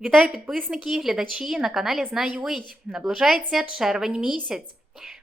Вітаю підписники і глядачі на каналі Знаю.ua. Наближається червень місяць.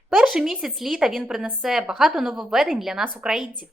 Перший місяць літа він принесе багато нововведень для нас, українців.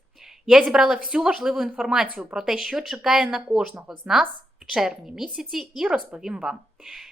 Я зібрала всю важливу інформацію про те, що чекає на кожного з нас в червні місяці, і розповім вам.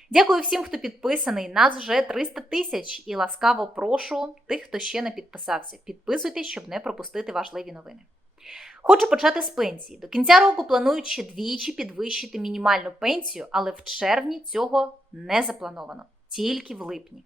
Дякую всім, хто підписаний. Нас вже 300 тисяч, і ласкаво прошу тих, хто ще не підписався. Підписуйтесь, щоб не пропустити важливі новини. Хочу почати з пенсії. До кінця року планують ще двічі підвищити мінімальну пенсію, але в червні цього не заплановано, тільки в липні.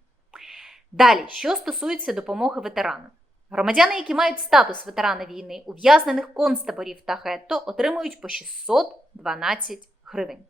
Далі, що стосується допомоги ветеранам. Громадяни, які мають статус ветерана війни, ув'язнених концтаборів та гетто, отримують по 612 гривень.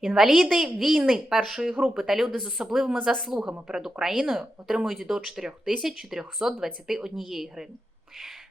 Інваліди війни першої групи та люди з особливими заслугами перед Україною отримують до 4421 гривні.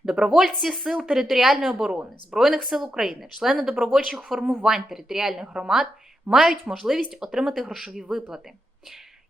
Добровольці сил територіальної оборони, Збройних сил України, члени добровольчих формувань територіальних громад мають можливість отримати грошові виплати,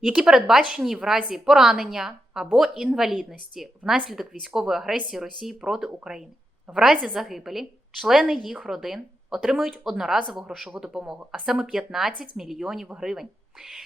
які передбачені в разі поранення або інвалідності внаслідок військової агресії Росії проти України. В разі загибелі члени їх родин отримують одноразову грошову допомогу, а саме 15 мільйонів гривень.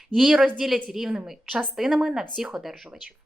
Її розділять рівними частинами на всіх одержувачів.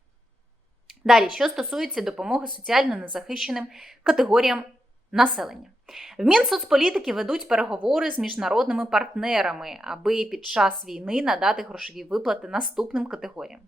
Далі, що стосується допомоги соціально незахищеним категоріям населення. В Мінсоцполітики ведуть переговори з міжнародними партнерами, аби під час війни надати грошові виплати наступним категоріям: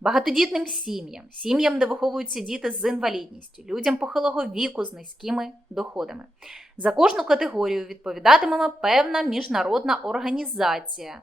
багатодітним сім'ям, сім'ям, де виховуються діти з інвалідністю, людям похилого віку з низькими доходами. За кожну категорію відповідатиме певна міжнародна організація.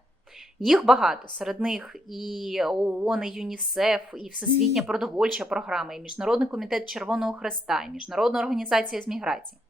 Їх багато. Серед них і ООН, і ЮНІСЕФ, і Всесвітня продовольча програма, і Міжнародний комітет Червоного Хреста, і Міжнародна організація з міграції.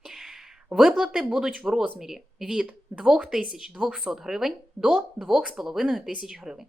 Виплати будуть в розмірі від 2200 гривень до 2,5 тисяч гривень.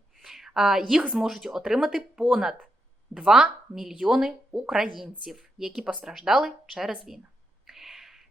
Їх зможуть отримати понад 2 мільйони українців, які постраждали через війну.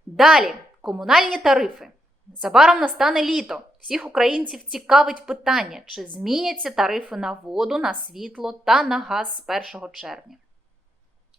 Далі комунальні тарифи. Забаром настане літо. Всіх українців цікавить питання, чи зміняться тарифи на воду, на світло та на газ з 1 червня.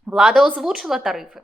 Влада озвучила тарифи.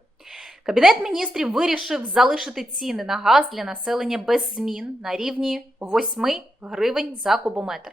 Кабінет міністрів вирішив залишити ціни на газ для населення без змін на рівні 8 гривень за кубометр.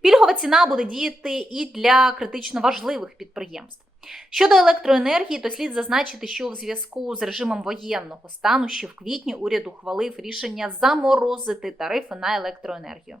Пільгова ціна буде діяти і для критично важливих підприємств. Щодо електроенергії, то слід зазначити, що в зв'язку з режимом воєнного стану ще в квітні уряд ухвалив рішення заморозити тарифи на електроенергію.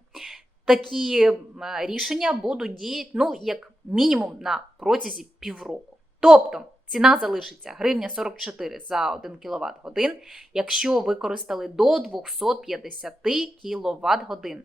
Такі рішення будуть діяти ну, як мінімум на протязі півроку. Тобто ціна залишиться гривня 44 за 1 кВт годин, якщо використали до 250 кВт годин.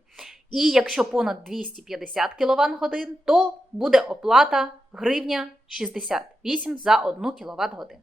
І якщо понад 250 кВт годин, то буде оплата гривня 68 за 1 кВт годину.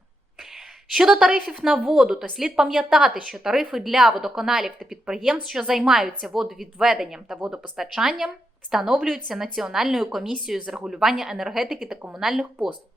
Щодо тарифів на воду, то слід пам'ятати, що тарифи для водоканалів та підприємств, що займаються водовідведенням та водопостачанням, встановлюються Національною комісією з регулювання енергетики та комунальних послуг.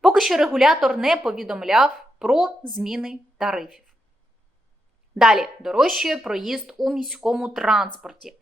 Поки що регулятор не повідомляв про зміни тарифів. Далі дорожчає проїзд у міському транспорті.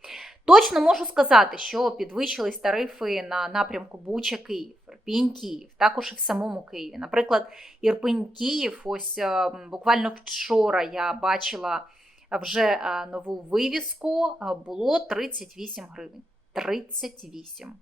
Точно можу сказати, що підвищились тарифи на напрямку Буча Київ, Ірпінь Київ, також і в самому Києві. Наприклад, Ірпінь Київ, ось е, буквально вчора я бачила вже е, нову вивіску, е, було 38 гривень. 38.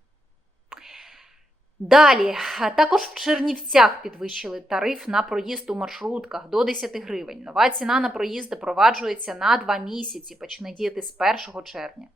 Далі, також в Чернівцях підвищили тариф на проїзд у маршрутках до 10 гривень. Нова ціна на проїзд запроваджується на 2 місяці, почне діяти з 1 червня.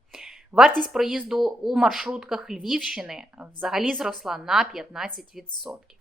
Вартість проїзду у маршрутках Львівщини взагалі зросла на 15%.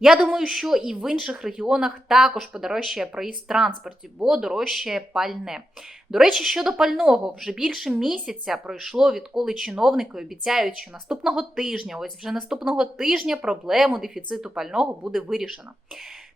Я думаю, що і в інших регіонах також подорожчає проїзд в транспорті, бо дорожчає пальне. До речі, щодо пального, вже більше місяця пройшло, відколи чиновники обіцяють, що наступного тижня, ось вже наступного тижня, проблему дефіциту пального буде вирішено.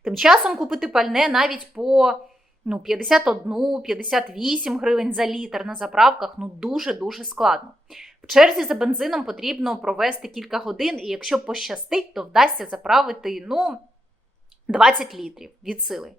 Тим часом купити пальне навіть по ну, 51-58 гривень за літр на заправках ну дуже-дуже складно. В черзі за бензином потрібно провести кілька годин, і якщо пощастить, то вдасться заправити ну, 20 літрів від сили.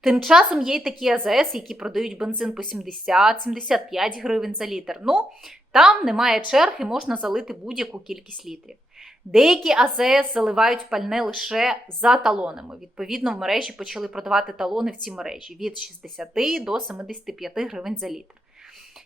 Тим часом є й такі АЗС, які продають бензин по 70-75 гривень за літр. Ну, там немає черги, можна залити будь-яку кількість літрів. Деякі АЗС заливають пальне лише за талонами. Відповідно, в мережі почали продавати талони в ці мережі від 60 до 75 гривень за літр.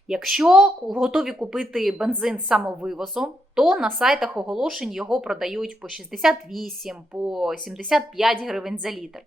Якщо готові купити бензин самовивозом, то на сайтах оголошень його продають по 68, по 75 гривень за літр.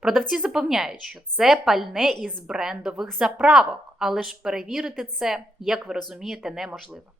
Продавці запевняють, що це пальне із брендових заправок, але ж перевірити це, як ви розумієте, неможливо.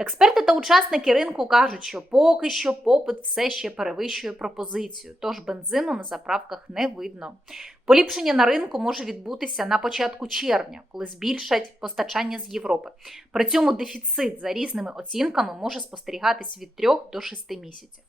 Експерти та учасники ринку кажуть, що поки що попит все ще перевищує пропозицію, тож бензину на заправках не видно. Поліпшення на ринку може відбутися на початку червня, коли збільшать постачання з Європи. При цьому дефіцит за різними оцінками може спостерігатись від 3 до 6 місяців.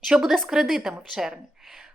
Що буде з кредитами в червні?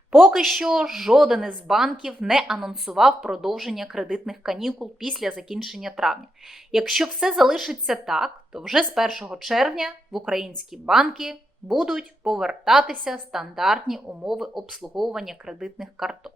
Поки що жоден із банків не анонсував продовження кредитних канікул після закінчення травня. Якщо все залишиться так, то вже з 1 червня в українські банки будуть повертатися стандартні умови обслуговування кредитних карток.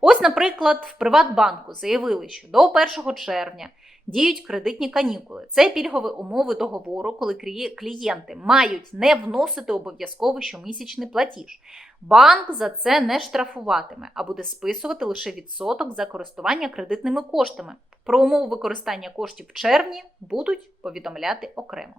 Ось, наприклад, в Приватбанку заявили, що до 1 червня діють кредитні канікули. Це пільгові умови договору, коли клієнти мають не вносити обов'язковий щомісячний платіж. Банк за це не штрафуватиме, а буде списувати лише відсоток за користування кредитними коштами. Про умови використання коштів в червні будуть повідомляти окремо.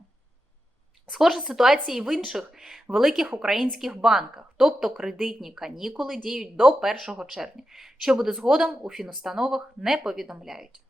Схожа ситуація і в інших великих українських банках, тобто кредитні канікули діють до 1 червня. Що буде згодом у фінустановах не повідомляють.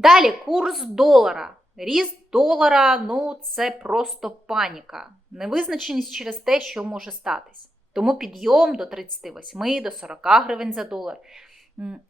Далі курс долара. Ріст долара ну це просто паніка. Невизначеність через те, що може статись. Тому підйом до 38 до 40 гривень за долар.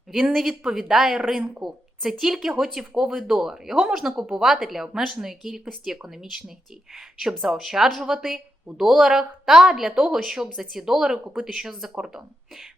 Він не відповідає ринку. Це тільки готівковий долар. Його можна купувати для обмеженої кількості економічних дій, щоб заощаджувати у доларах та для того, щоб за ці долари купити щось за кордон.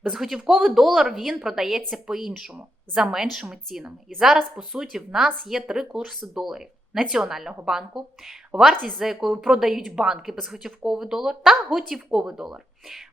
Безготівковий долар він продається по-іншому, за меншими цінами. І зараз, по суті, в нас є три курси доларів. Національного банку, вартість, за якою продають банки безготівковий долар, та готівковий долар.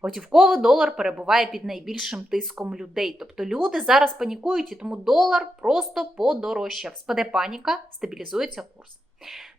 Готівковий долар перебуває під найбільшим тиском людей. Тобто люди зараз панікують, і тому долар просто подорожчав. Спаде паніка, стабілізується курс.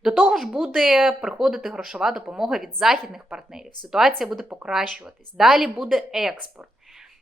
До того ж, буде приходити грошова допомога від західних партнерів. Ситуація буде покращуватись. Далі буде експорт.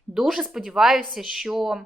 Дуже сподіваюся, що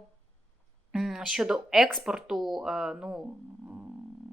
щодо експорту, е, ну,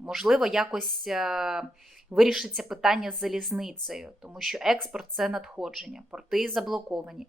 можливо, якось е, вирішиться питання з залізницею, тому що експорт це надходження, порти заблоковані.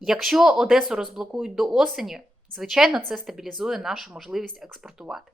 Якщо Одесу розблокують до осені, звичайно, це стабілізує нашу можливість експортувати.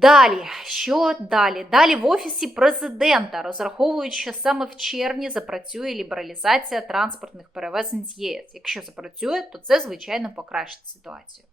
Далі, що далі? Далі в Офісі президента розраховують, що саме в червні запрацює лібералізація транспортних перевезень з ЄС. Якщо запрацює, то це, звичайно, покращить ситуацію.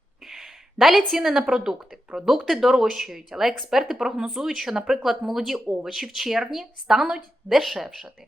Далі ціни на продукти. Продукти дорожчають, але експерти прогнозують, що, наприклад, молоді овочі в червні стануть дешевшати.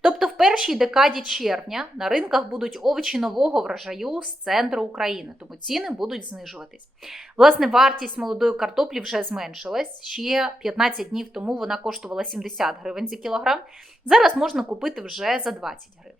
Тобто, в першій декаді червня на ринках будуть овочі нового врожаю з центру України, тому ціни будуть знижуватись. Власне, вартість молодої картоплі вже зменшилась. Ще 15 днів тому вона коштувала 70 гривень за кілограм. Зараз можна купити вже за 20 гривень.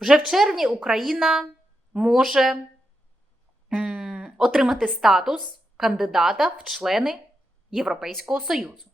Вже в червні Україна може отримати статус кандидата в члени Європейського Союзу.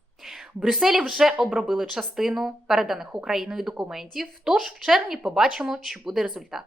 В Брюсселі вже обробили частину переданих Україною документів, тож в червні побачимо, чи буде результат.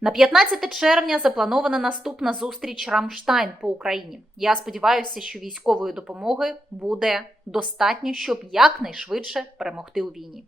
На 15 червня запланована наступна зустріч Рамштайн по Україні. Я сподіваюся, що військової допомоги буде достатньо, щоб якнайшвидше перемогти у війні.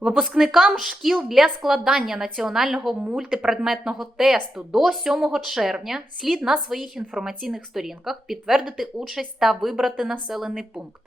Випускникам шкіл для складання національного мультипредметного тесту до 7 червня слід на своїх інформаційних сторінках підтвердити участь та вибрати населений пункт.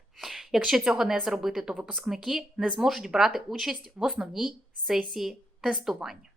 Якщо цього не зробити, то випускники не зможуть брати участь в основній сесії тестування.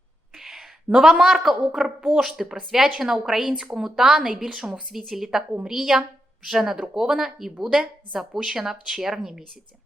Нова марка Укрпошти, присвячена українському та найбільшому в світі літаку Мрія, вже надрукована і буде запущена в червні місяці.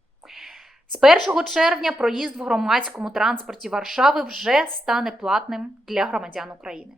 З 1 червня проїзд в громадському транспорті Варшави вже стане платним для громадян України.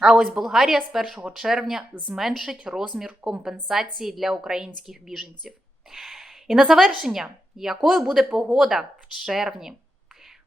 А ось Болгарія з 1 червня зменшить розмір компенсації для українських біженців. І на завершення, якою буде погода в червні?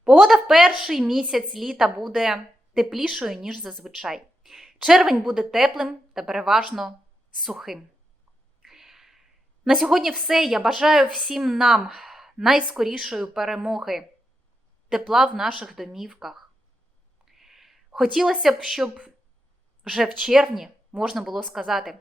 Погода в перший місяць літа буде теплішою, ніж зазвичай. Червень буде теплим та переважно сухим. На сьогодні все. Я бажаю всім нам найскорішої перемоги, тепла в наших домівках. Хотілося б, щоб вже в червні можна було сказати: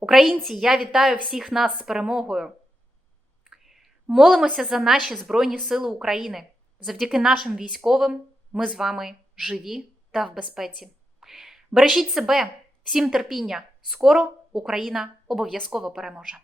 Українці, я вітаю всіх нас з перемогою. Молимося за наші Збройні Сили України. Завдяки нашим військовим ми з вами живі та в безпеці. Бережіть себе, всім терпіння. Скоро Україна обов'язково переможе.